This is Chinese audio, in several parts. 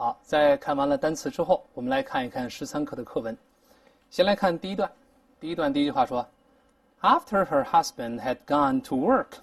好，在看完了单词之后，我们来看一看十三课的课文。先来看第一段，第一段第一句话说：“After her husband had gone to work,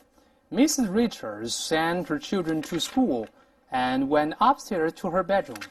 Mrs. Richards sent her children to school and went upstairs to her bedroom。”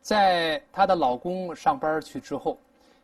在她的老公上班去之后，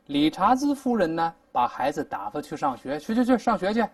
理查兹夫人呢把孩子打发去上学，去去去上学去，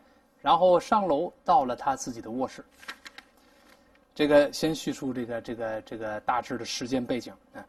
然后上楼到了她自己的卧室。这个先叙述这个这个这个大致的时间背景啊。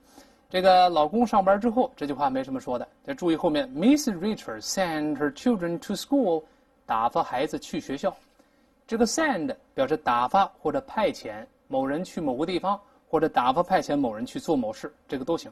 这个老公上班之后，这句话没什么说的。再注意后面，Miss Richard sent her children to school，打发孩子去学校。这个 send 表示打发或者派遣某人去某个地方，或者打发派遣某人去做某事，这个都行。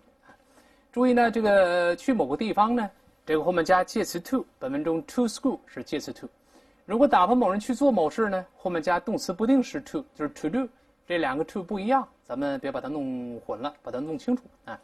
注意呢，这个去某个地方呢，这个后面加介词 to，本文中 to school 是介词 to。如果打发某人去做某事呢，后面加动词不定式 to，就是 to do。这两个 to 不一样，咱们别把它弄混了，把它弄清楚啊。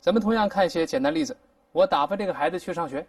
咱们同样看一些简单例子。我打发这个孩子去上学。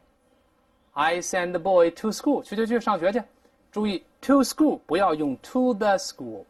I send the boy to school，去去去上学去。注意 to school 不要用 to the school，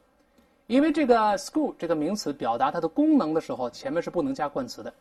因为这个 school 这个名词表达它的功能的时候，前面是不能加冠词的。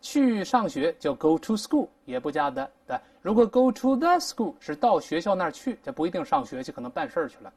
去上学叫 go to school，也不加的。对，如果 go to the school 是到学校那儿去，这不一定上学去，可能办事儿去了。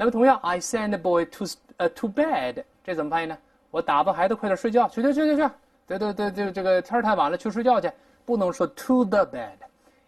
那么同样，I send the boy to 呃 to bed，这怎么翻译呢？我打发孩子快点睡觉，去去去去去，对对对对，这个天太晚了，去睡觉去。不能说 to the bed，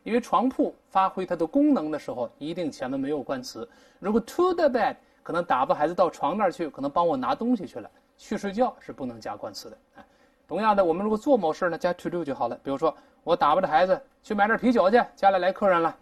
因为床铺发挥它的功能的时候，一定前面没有冠词。如果 to the bed，可能打发孩子到床那儿去，可能帮我拿东西去了。去睡觉是不能加冠词的啊。同样的，我们如果做某事呢，加 to do 就好了。比如说，我打发着孩子去买点啤酒去，家里来客人了。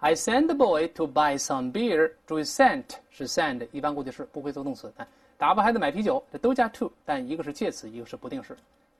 I sent the boy to buy some beer。注意，sent 是 send，一般过去式，不会做动词。打发孩子买啤酒，这都加 to，但一个是介词，一个是不定式，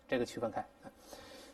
这个区分开。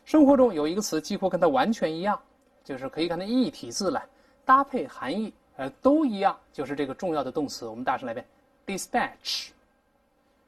生活中有一个词几乎跟它完全一样，就是可以看它一体字了，搭配含义呃都一样，就是这个重要的动词。我们大声来一遍：dispatch。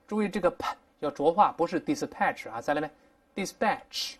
注意这个 p 要浊化，不是 dispatch 啊，再来一遍：dispatch，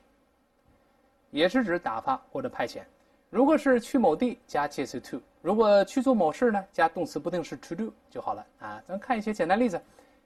也是指打发或者派遣。如果是去某地加介词 to，如果去做某事呢，加动词不定式 to do 就好了啊。咱们看一些简单例子，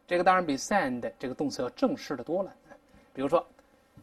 这个当然比 send 这个动词要正式的多了。比如说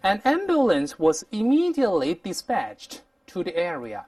，An ambulance was immediately dispatched to the area，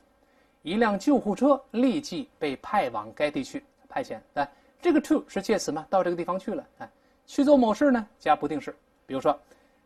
一辆救护车立即被派往该地区，派遣。来，这个 to 是介词吗？到这个地方去了啊。去做某事呢，加不定式。比如说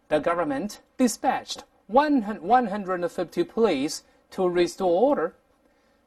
，The government dispatched one hundred and fifty police。To restore order，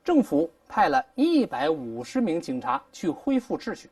政府派了一百五十名警察去恢复秩序。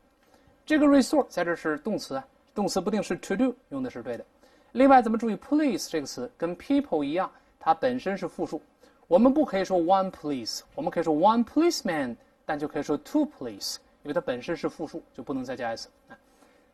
这个 restore 在这是动词啊，动词不定式 to do 用的是对的。另外，咱们注意 police 这个词跟 people 一样，它本身是复数。我们不可以说 one police，我们可以说 one policeman，但就可以说 two police，因为它本身是复数，就不能再加 s 啊。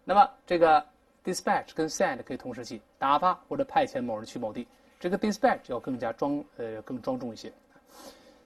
那么这个 dispatch 跟 send 可以同时记，打发或者派遣某人去某地。这个 dispatch 要更加庄呃更庄重一些，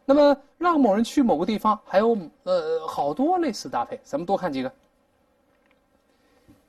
那么让某人去某个地方，还有呃好多类似搭配，咱们多看几个。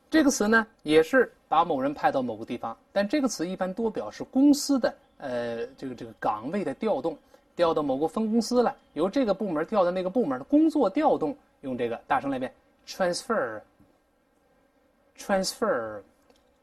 这个词呢也是把某人派到某个地方，但这个词一般多表示公司的呃这个这个岗位的调动，调到某个分公司了，由这个部门调到那个部门的工作调动，用这个大声来遍，transfer，transfer。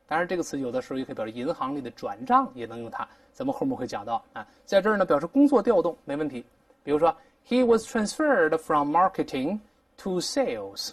当然，这个词有的时候也可以表示银行里的转账，也能用它。咱们后面会讲到啊，在这儿呢，表示工作调动没问题。比如说，He was transferred from marketing to sales。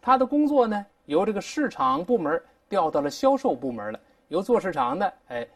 他的工作呢，由这个市场部门调到了销售部门了。由做市场的，哎，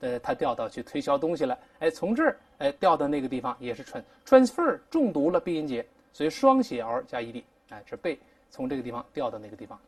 呃，他调到去推销东西了。哎，从这儿哎调到那个地方也是 tran transfer 重读了闭音节，所以双写 r 加 ed，哎，是被从这个地方调到那个地方。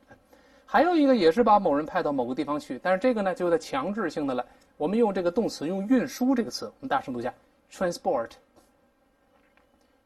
还有一个也是把某人派到某个地方去，但是这个呢就有点强制性的了。我们用这个动词，用运输这个词，我们大声读一下：transport。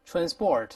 transport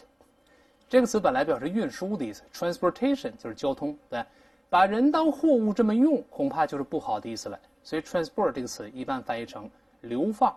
这个词本来表示运输的意思，transportation 就是交通，对把人当货物这么用，恐怕就是不好的意思了。所以 transport 这个词一般翻译成流放，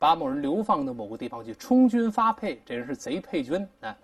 把某人流放到某个地方去，充军发配，这人是贼配军啊。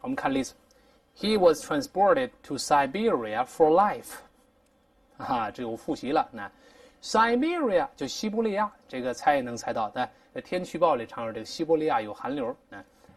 我们看例子。He was transported to Siberia for life。啊，这我复习了。那 Siberia 就西伯利亚，这个猜也能猜到。在天气预报里常说这个西伯利亚有寒流。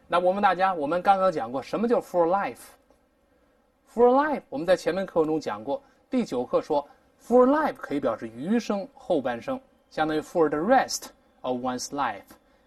那我们大家，我们刚刚讲过什么叫 for life？For life，我们在前面课文中讲过。第九课说 For life 可以表示余生后半生，相当于 for the rest of one's life。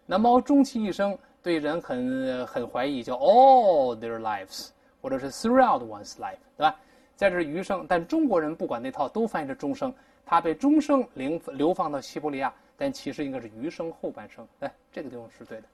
那么终其一生，对人很很怀疑，叫 all their lives，或者是 throughout one's life，对吧？在这余生，但中国人不管那套，都翻译成终生。他被终生流流放到西伯利亚，但其实应该是余生后半生。哎，这个地方是对的。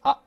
好，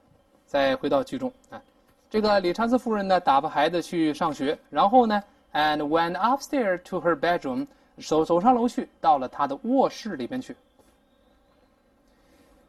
再回到剧中啊，这个理查兹夫人呢，打发孩子去上学，然后呢，and went upstairs to her bedroom，走走上楼去，到了她的卧室里边去。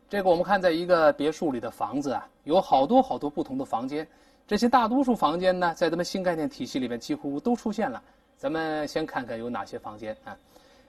这个我们看，在一个别墅里的房子啊，有好多好多不同的房间。这些大多数房间呢，在咱们新概念体系里面几乎都出现了。咱们先看看有哪些房间啊。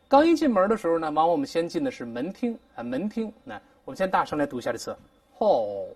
刚一进门的时候呢，往往我们先进的是门厅啊，门厅。那我们先大声来读一下这词，hall，hall，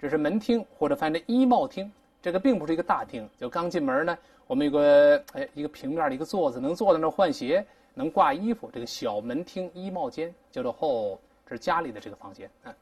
这是门厅或者翻译衣帽厅。这个并不是一个大厅，就刚进门呢，我们有个哎一个平面的一个座子，能坐在那换鞋，能挂衣服。这个小门厅衣帽间叫做 hall，这是家里的这个房间啊。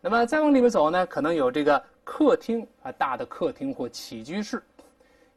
那么再往里面走呢，可能有这个客厅啊，大的客厅或起居室。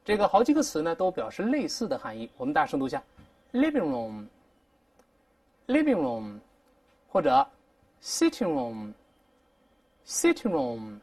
这个好几个词呢，都表示类似的含义。我们大声读一下：living room，living room，或者 sitting room，sitting room，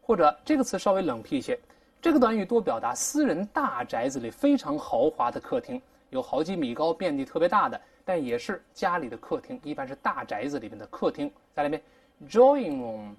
或者这个词稍微冷僻一些。这个短语多表达私人大宅子里非常豪华的客厅，有好几米高、面积特别大的，但也是家里的客厅，一般是大宅子里面的客厅。再来一遍。Drawing room,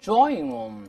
drawing room，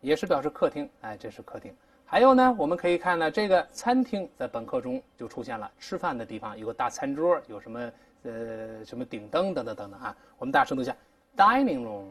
也是表示客厅。哎，这是客厅。还有呢，我们可以看呢，这个餐厅在本课中就出现了，吃饭的地方有个大餐桌，有什么呃什么顶灯等等等等啊。我们大声读一下：dining room,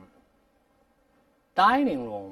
dining room。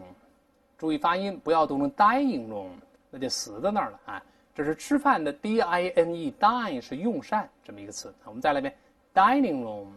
注意发音，不要读成 dining room，那就死在那儿了啊。这是吃饭的 d i n e，dine 是用膳这么一个词。我们再来一遍：dining room。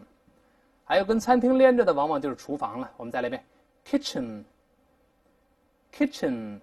还有跟餐厅连着的，往往就是厨房了。我们再来一遍，kitchen，kitchen，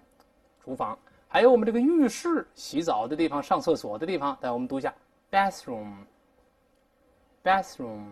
厨房。还有我们这个浴室，洗澡的地方、上厕所的地方。来，我们读一下，bathroom，bathroom。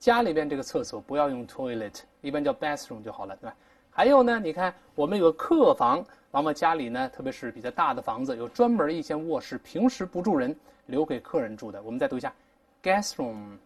家里边这个厕所不要用 toilet，一般叫 bathroom 就好了，对吧？还有呢，你看我们有个客房，往往家里呢，特别是比较大的房子，有专门一间卧室，平时不住人，留给客人住的。我们再读一下，guest room。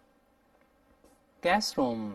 Guest room，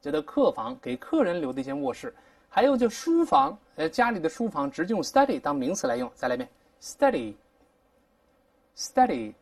叫的客房，给客人留的一间卧室。还有就书房，呃，家里的书房直接用 study 当名词来用。再来一遍，study，study，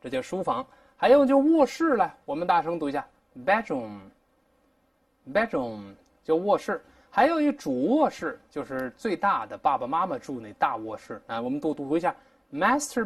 这叫书房。还有就卧室了，我们大声读一下，bedroom，bedroom，叫卧室。还有一主卧室，就是最大的爸爸妈妈住那大卧室啊。我们读读一下，master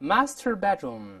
bedroom，master bedroom，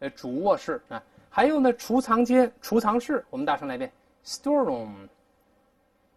呃，主卧室啊。还有呢，储藏间、储藏室，我们大声来一遍：store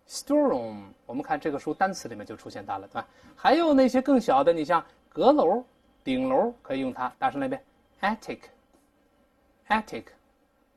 room，store room。我们看这个书单词里面就出现它了，对吧？还有那些更小的，你像阁楼、顶楼，可以用它。大声来一遍：attic，attic。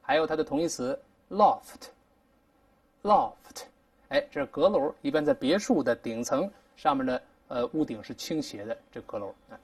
还有它的同义词：loft，loft。哎，这是阁楼，一般在别墅的顶层上面的呃屋顶是倾斜的，这阁楼啊。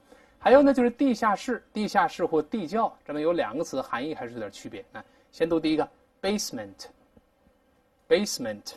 还有呢，就是地下室、地下室或地窖，这么有两个词，含义还是有点区别啊。先读第一个，basement，basement。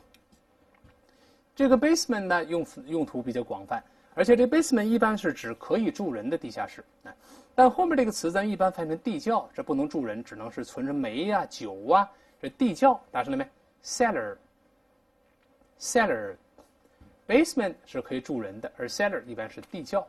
这个 basement 呢，用用途比较广泛，而且这 basement 一般是指可以住人的地下室啊。但后面这个词咱一般翻译成地窖，这不能住人，只能是存着煤呀、酒啊。这地窖，打出来没？cellar，cellar，basement 是可以住人的，而 cellar 一般是地窖。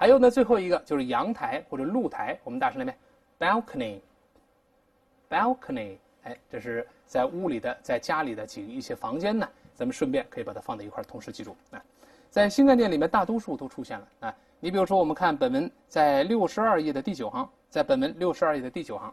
还有呢，最后一个就是阳台或者露台。我们大声来遍，balcony，balcony。哎，这是在屋里的，在家里的几一些房间呢。咱们顺便可以把它放在一块儿，同时记住啊。在新概念里面，大多数都出现了啊。你比如说，我们看本文在六十二页的第九行，在本文六十二页的第九行，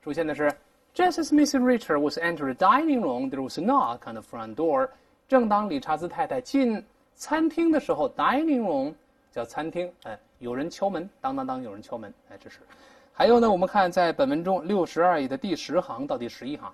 出现的是：Just as Mrs. Richard was entering the dining room, there was a knock on the front door。正当理查兹太太进餐厅的时候，dining room。叫餐厅，哎，有人敲门，当当当，有人敲门，哎，这是。还有呢，我们看在本文中六十二页的第十行到第十一行，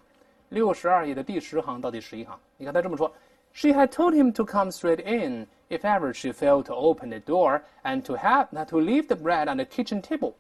六十二页的第十行到第十一行，你看他这么说：She had told him to come straight in if ever she failed to open the door and to have to leave the bread on the kitchen table。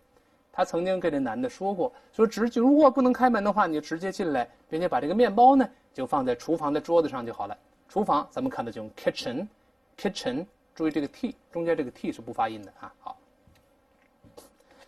他曾经跟这男的说过，说直接如果不能开门的话，你就直接进来，并且把这个面包呢就放在厨房的桌子上就好了。厨房咱们看的就用 kitchen，kitchen。注意这个 t 中间这个 t 是不发音的啊。好，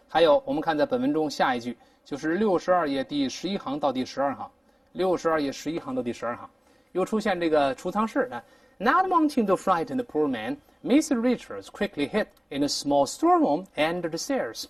还有我们看在本文中下一句，就是六十二页第十一行到第十二行，六十二页十一行到第十二行，又出现这个储藏室啊。Not wanting to frighten the poor man, Mr. Richards quickly hid in a small storeroom under the stairs.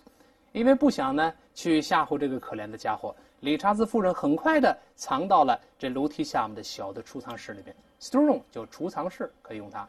因为不想呢去吓唬这个可怜的家伙，理查兹夫人很快的藏到了这楼梯下面的小的储藏室里面。Storeroom 就储藏室，可以用它。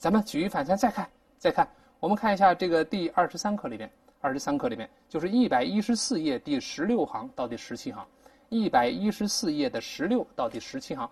咱们举一反三，再看，再看，我们看一下这个第二十三课里边，二十三课里边就是一百一十四页第十六行到第十七行，一百一十四页的十六到第十七行。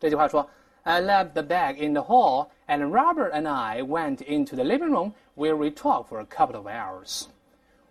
这句话说：“I left the bag in the hall, and Robert and I went into the living room where we talked for a couple of hours.”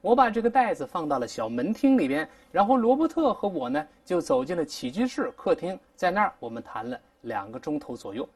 我把这个袋子放到了小门厅里边，然后罗伯特和我呢就走进了起居室、客厅，在那儿我们谈了两个钟头左右。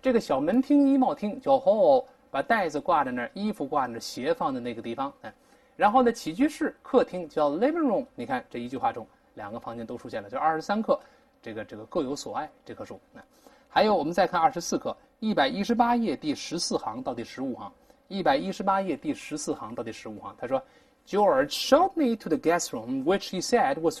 这个小门厅、衣帽厅叫 hall，把袋子挂在那儿，衣服挂在那儿，鞋放在那个地方。嗯，然后呢，起居室、客厅叫 living room。你看这一句话中，两个房间都出现了，就二十三课。这个这个各有所爱，这棵树。那还有，我们再看二十四课，一百一十八页第十四行到第十五行，一百一十八页第十四行到第十五行。他说，George showed me to the guest room, which he said was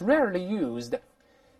rarely used。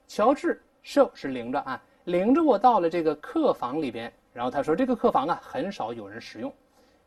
乔治 show 是领着啊，领着我到了这个客房里边。然后他说，这个客房啊，很少有人使用。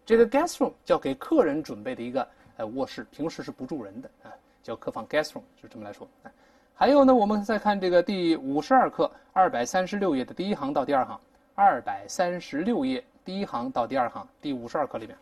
这个 guest room 叫给客人准备的一个呃卧室，平时是不住人的啊，叫客房 guest room 就这么来说。还有呢，我们再看这个第五十二课二百三十六页的第一行到第二行，二百三十六页第一行到第二行，第五十二课里面。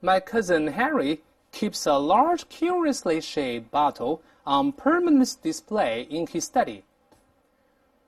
My cousin Harry keeps a large, curiously shaped bottle on permanent display in his study.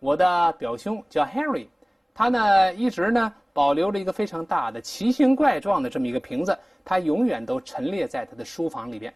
我的表兄叫 Harry，他呢一直呢保留着一个非常大的奇形怪状的这么一个瓶子，他永远都陈列在他的书房里边。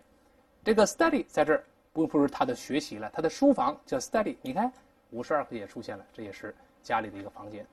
这个 study 在这儿。不不是他的学习了，他的书房叫 study。你看，五十二课也出现了，这也是家里的一个房间。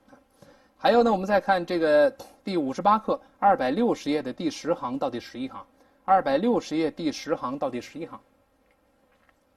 还有呢，我们再看这个第五十八课二百六十页的第十行到第十一行，二百六十页第十行到第十一行，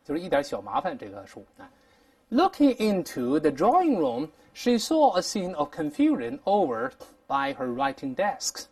就是一点小麻烦这个书啊。Looking into the drawing room, she saw a scene of confusion over by her writing desk.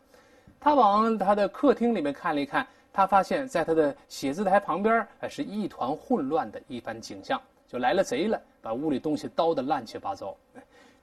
她往她的客厅里面看了一看。她发现，在她的写字台旁边，哎，是一团混乱的一番景象，就来了贼了，把屋里东西叨得乱七八糟。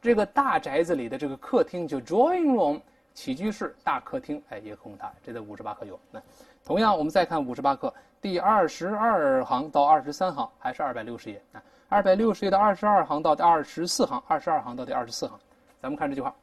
这个大宅子里的这个客厅就 drawing room，起居室、大客厅，哎，也可用它。这在五十八课有。那同样，我们再看五十八课第二十二行到二十三行，还是二百六十页啊，二百六十页的二十二行到第二十四行，二十二行到第二十四行，咱们看这句话。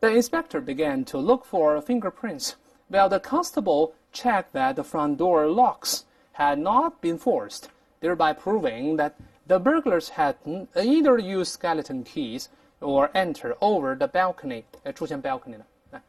The inspector began to look for fingerprints. While the constable checked that the front door locks had not been forced, thereby proving that the burglars had either used skeleton keys or entered over the balcony。哎，出现 balcony 了。哎，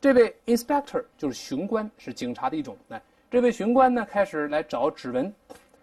这位 inspector 就是巡官，是警察的一种。哎，这位巡官呢开始来找指纹，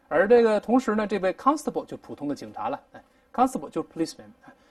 而这个同时呢，这位 constable 就普通的警察了。哎，constable 就 policeman。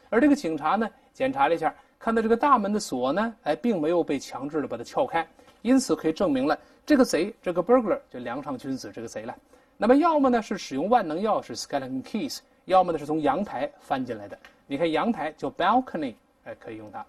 而这个警察呢，检查了一下。看到这个大门的锁呢，哎，并没有被强制的把它撬开，因此可以证明了这个贼，这个 burglar 就梁上君子这个贼了。那么要么呢是使用万能钥匙 skeleton keys，要么呢是从阳台翻进来的。你看阳台叫 balcony，哎，可以用它。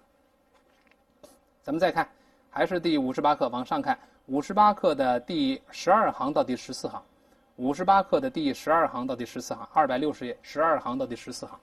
咱们再看，还是第五十八课往上看，五十八课的第十二行到第十四行，五十八课的第十二行到第十四行，二百六十页十二行到第十四行。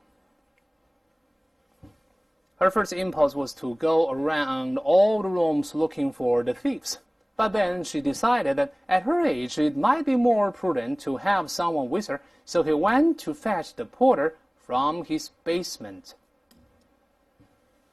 Her first impulse was to go around all the rooms looking for the thieves. But then she decided that at her age it might be more prudent to have someone with her, so he went to fetch the porter from his basement.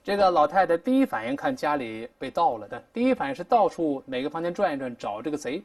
这个老太太第一反应看家里被盗了的，第一反应是到处每个房间转一转找这个贼，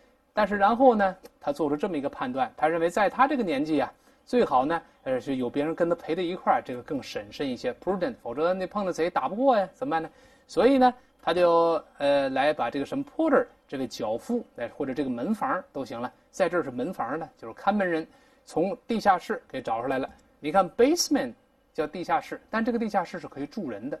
但是然后呢，他做出这么一个判断，他认为在他这个年纪啊，最好呢，呃，是有别人跟他陪在一块儿，这个更审慎一些，prudent。否则那碰到贼打不过呀，怎么办呢？所以呢，他就呃来把这个什么 porter 这位脚夫，哎，或者这个门房都行了。在这儿是门房呢，就是看门人，从地下室给找出来了。你看 basement 叫地下室，但这个地下室是可以住人的。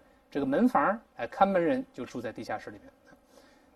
这个门房，哎，看门人就住在地下室里面。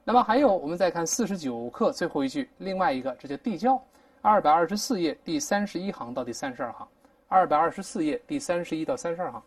那么还有，我们再看四十九课最后一句，另外一个，这叫地窖。二百二十四页第三十一行到第三十二行，二百二十四页第三十一到三十二行。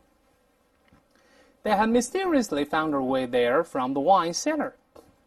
They had mysteriously found their way there from the wine cellar。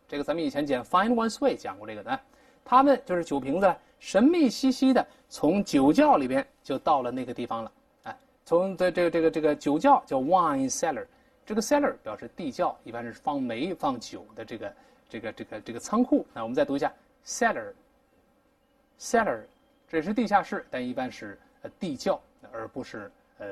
这个咱们以前讲 Find One's Way 讲过这个的，他们就是酒瓶子，神秘兮兮的从酒窖里边就到了那个地方了。哎，从这这个这个这个酒窖叫 wine cellar，这个 cellar 表示地窖，一般是放煤放酒的这个这个这个这个仓库。那我们再读一下 cellar，cellar，这是地下室，但一般是呃地窖，而不是呃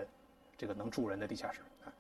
这个能住人的地下室。啊。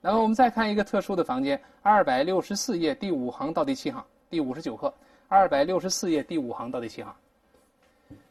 那么我们再看一个特殊的房间，二百六十四页第五行到第七行，第五十九课，二百六十四页第五行到第七行。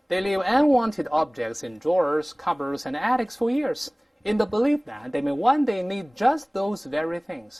They leave unwanted objects in drawers, cupboards, and attics for years, in the belief that they may one day need just those very things.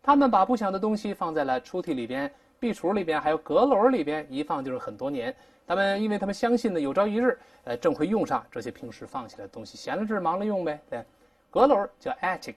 他们把不祥的东西放在了抽屉里边、壁橱里边，还有阁楼里边，一放就是很多年。他们因为他们相信呢，有朝一日，呃，正会用上这些平时放起来的东西，闲了事忙了用呗。对，阁楼叫 attic。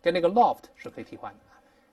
跟那个 loft 是可以替换的，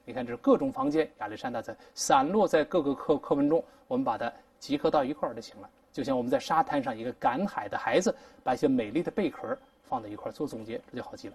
你看这是各种房间，亚历山大在散落在各个课课文中，我们把它集合到一块儿就行了。就像我们在沙滩上一个赶海的孩子，把一些美丽的贝壳放在一块儿做总结，这就好记了。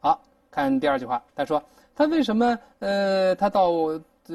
好看第二句话，他说他为什么呃他到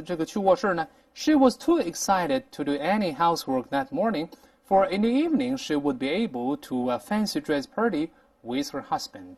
这个去卧室呢？She was too excited to do any housework that morning, for in the evening she would be able to a fancy dress party with her husband.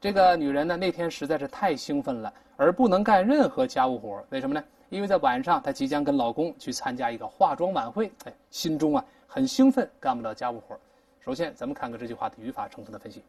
这个女人呢，那天实在是太兴奋了，而不能干任何家务活。为什么呢？因为在晚上，她即将跟老公去参加一个化妆晚会，哎，心中啊很兴奋，干不了家务活。首先，咱们看看这句话的语法成分的分析。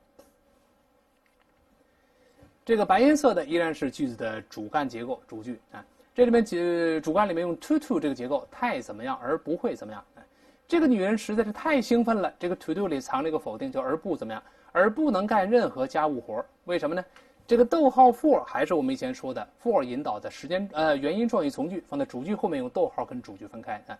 这个白颜色的依然是句子的主干结构，主句啊。这里面主主干里面用 to to 这个结构，太怎么样而不会怎么样啊。这个女人实在是太兴奋了，这个 to do 里藏了一个否定，就而不怎么样。而不能干任何家务活为什么呢？这个逗号 for 还是我们以前说的 for 引导的时间呃原因状语从句放在主句后面用逗号跟主句分开啊，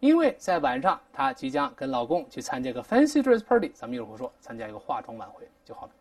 因为在晚上她即将跟老公去参加个 fancy dress party，咱们一会儿说参加一个化妆晚会就好了。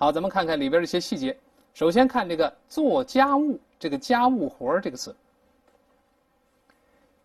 好，咱们看看里边的一些细节。首先看这个做家务这个家务活这个词，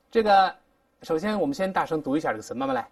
这个首先我们先大声读一下这个词，慢慢来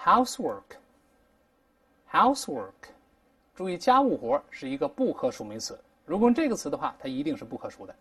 ，housework。Housework，注意家务活是一个不可数名词。如果用这个词的话，它一定是不可数的。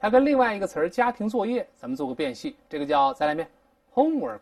它跟另外一个词儿家庭作业，咱们做个辨析。这个叫再来一遍，homework。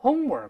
homework，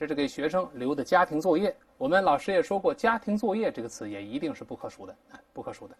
这是给学生留的家庭作业。我们老师也说过，家庭作业这个词也一定是不可数的，不可数的。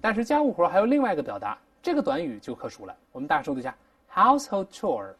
但是家务活还有另外一个表达，这个短语就可数了。我们大声读一下：household chore。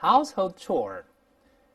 household chore。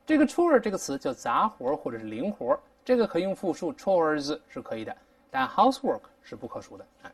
这个 chore 这个词叫杂活或者是零活，这个可以用复数 chores 是可以的，但 housework 是不可数的。哎，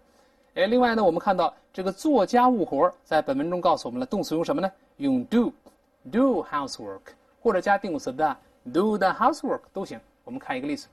哎，另外呢，我们看到这个做家务活在本文中告诉我们了，动词用什么呢？用 do，do housework，或者加定语词 the，do the housework 都行。我们看一个例子：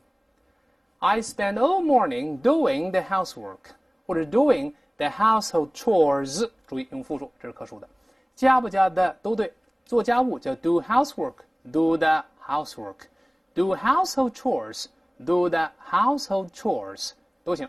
I spend all morning doing the housework，或者 doing the household chores。注意用复数，这是可数的，加不加 the 都对。做家务叫 do housework。do the housework, do household chores, do the household chores 都行，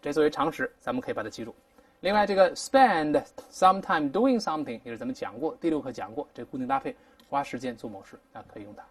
这作为常识，咱们可以把它记住。另外，这个 spend some time doing something 也是咱们讲过，第六课讲过，这固定搭配， 花时间做某事啊，可以用它。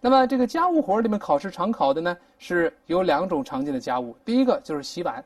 那么这个家务活里面考试常考的呢，是有两种常见的家务，第一个就是洗碗，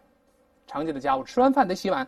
常见的家务，吃完饭得洗碗。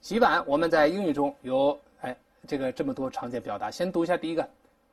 洗碗我们在英语中有哎。这个这么多常见表达，先读一下第一个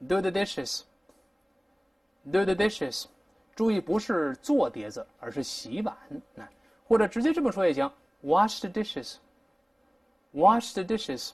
，do the dishes，do the dishes，注意不是做碟子，而是洗碗，那或者直接这么说也行，wash the dishes，wash the dishes，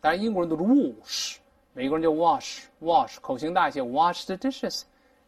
当然英国人都是 wash，美国人叫 wash，wash 口型大一些，wash the dishes，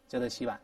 叫做洗碗。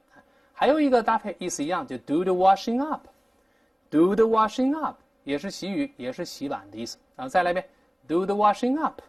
还有一个搭配意思一样，就 do the washing up，do the washing up 也是洗浴，也是洗碗的意思。然后再来一遍，do the washing up。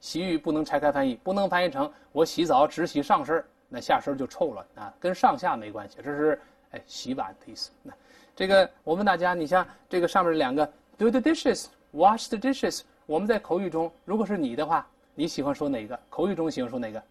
洗浴不能拆开翻译，不能翻译成我洗澡只洗上身那下身就臭了啊，跟上下没关系，这是哎洗碗的意思。那这个我问大家，你像这个上面两个 do the dishes，wash the dishes，我们在口语中，如果是你的话，你喜欢说哪个？口语中喜欢说哪个？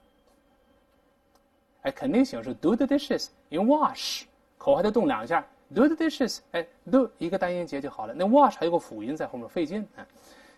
哎，肯定喜欢说 do the dishes，in wash 口还得动两下，do the dishes，哎，do 一个单音节就好了，那 wash 还有个辅音在后面费劲。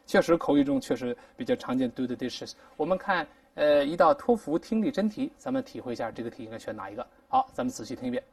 确实，口语中确实比较常见 do the dishes。我们看呃，一道托福听力真题，咱们体会一下这个题应该选哪一个。好，咱们仔细听一遍。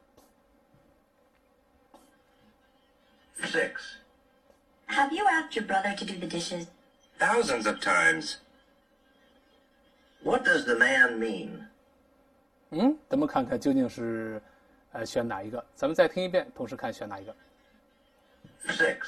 Six. Have you asked your brother to do the dishes? Thousands of times. What does the man mean? 嗯，咱们看看究竟是，呃，选哪一个？咱们再听一遍，同时看选哪一个。 Six.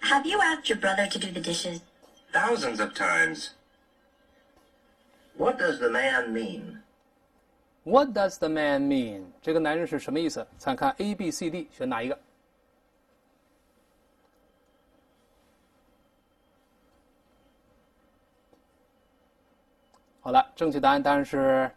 Have you asked your brother to do the dishes? Thousands of times. What does the man mean? What does the man mean？这个男人是什么意思？看看 A、B、C、D，选哪一个？ 正确答案当然是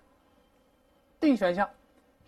D 选项。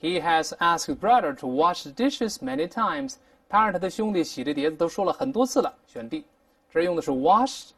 He has asked brother to wash the dishes many times。他让他的兄弟洗这碟子都说了很多次了，选 D。这用的是 wash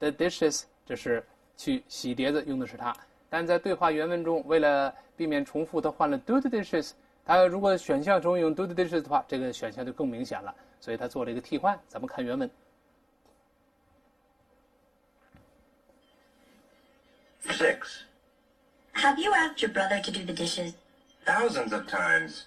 the dishes，这是去洗碟子，用的是它。但在对话原文中，为了避免重复，他换了 do the dishes。他如果选项中用 do the dishes 的话，这个选项就更明显了，所以他做了一个替换。咱们看原文。Six. Have you asked your brother to do the dishes? Thousands of times.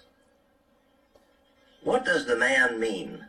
What does the man mean?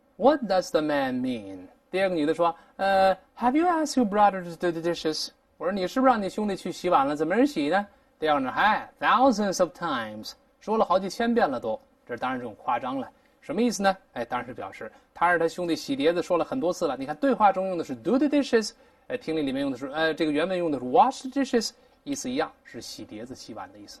What does the man mean？第二个女的说，呃，Have you asked your brother to do the dishes？我说你是不是让你兄弟去洗碗了？怎么人洗呢？第二个呢，嗨，thousands of times，说了好几千遍了都。这当然这种夸张了，什么意思呢？哎，当然是表示他让他兄弟洗碟子说了很多次了。你看对话中用的是 do the dishes，呃，听力里面用的是呃，这个原文用的是 wash the dishes， 意思一样，是洗碟子、洗碗的意思。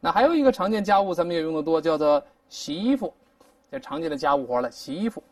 那还有一个常见家务，咱们也用的多，叫做洗衣服，这常见的家务活了，洗衣服。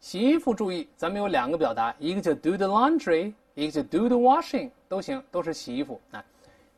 洗衣服，注意，咱们有两个表达，一个叫 do the laundry，一个叫 do the washing，都行，都是洗衣服啊。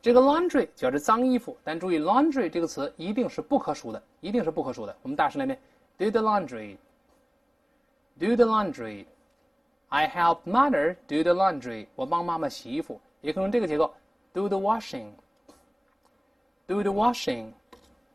这个 laundry 表示脏衣服，但注意 laundry 这个词一定是不可数的，一定是不可数的。我们大声来念：do the laundry，do the laundry。I help mother do the laundry，我帮妈妈洗衣服，也可能这个结构，do the washing，do the washing，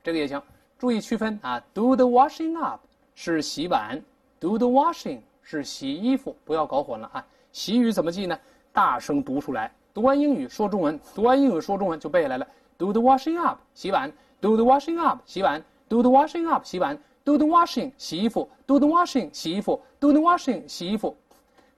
这个也行。注意区分啊，do the washing up 是洗碗。Do the washing 是洗衣服，不要搞混了啊！习语怎么记呢？大声读出来，读完英语说中文，读完英语说中文就背下来了。Do the washing up 洗碗，Do the washing up 洗碗，Do the washing up 洗碗，Do the washing 洗衣服，Do the washing 洗衣服，Do the washing 洗衣服。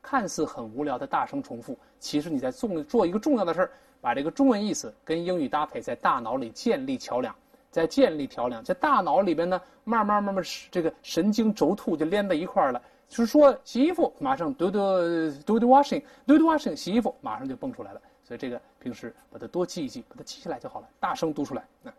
看似很无聊的大声重复，其实你在重做一个重要的事儿，把这个中文意思跟英语搭配，在大脑里建立桥梁。在建立桥梁，在大脑里边呢，慢慢慢慢这个神经轴突就连在一块儿了。就是说洗衣服，马上 do do do do washing，do do washing 洗衣服，马上就蹦出来了。所以这个平时把它多记一记，把它记下来就好了，大声读出来。嗯。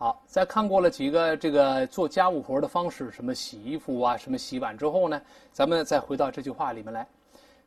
好，在看过了几个这个做家务活的方式，什么洗衣服啊，什么洗碗之后呢，咱们再回到这句话里面来，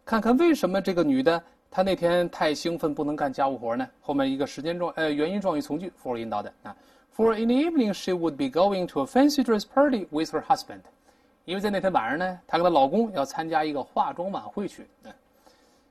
看看为什么这个女的。她那天太兴奋，不能干家务活呢。后面一个时间状呃原因状语从句 for 引导的啊。For in the evening she would be going to a fancy dress party with her husband，因为在那天晚上呢，她跟她老公要参加一个化妆晚会去。嗯，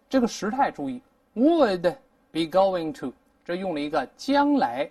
这个时态注意，would be going to，这用了一个将来，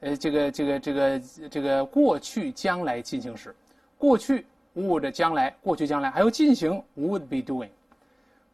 呃，这个这个这个这个过去将来进行时，过去 would 将来过去将来还有进行 would be doing，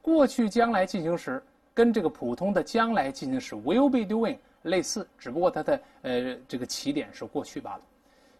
过去将来进行时。跟这个普通的将来进行时 will be doing 类似，只不过它的呃这个起点是过去罢了。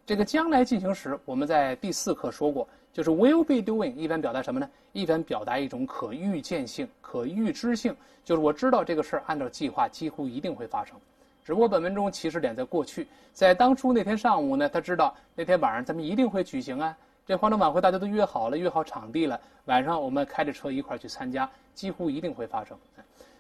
这个将来进行时，我们在第四课说过，就是 will be doing 一般表达什么呢？一般表达一种可预见性、可预知性，就是我知道这个事儿按照计划几乎一定会发生。只不过本文中起始点在过去，在当初那天上午呢，他知道那天晚上咱们一定会举行啊，这欢乐晚会大家都约好了，约好场地了，晚上我们开着车一块儿去参加，几乎一定会发生。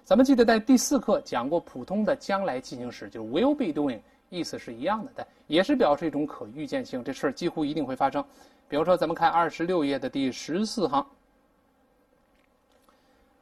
咱们记得在第四课讲过，普通的将来进行时就是 will be doing，意思是一样的，但也是表示一种可预见性，这事儿几乎一定会发生。比如说，咱们看二十六页的第十四行，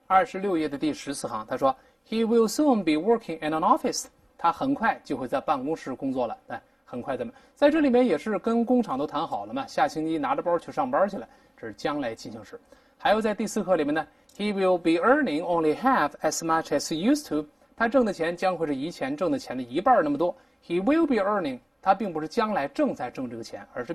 二十六页的第十四行，他说：“He will soon be working in an office。”他很快就会在办公室工作了。哎，很快的嘛在这里面也是跟工厂都谈好了嘛？下星期拿着包去上班去了，这是将来进行时。还有在第四课里面呢。He will be earning only half as much as he used to。他挣的钱将会是以前挣的钱的一半那么多。He will be earning，他并不是将来正在挣这个钱，而是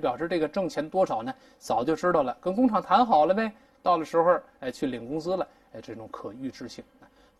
表示这个挣钱多少呢？早就知道了，跟工厂谈好了呗。到了时候，哎，去领工资了。哎，这种可预知性。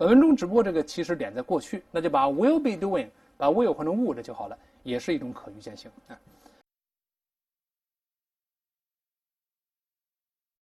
本文中只不过这个起始点在过去，那就把 will be doing 把 will 换成 would 就好了，也是一种可预见性啊。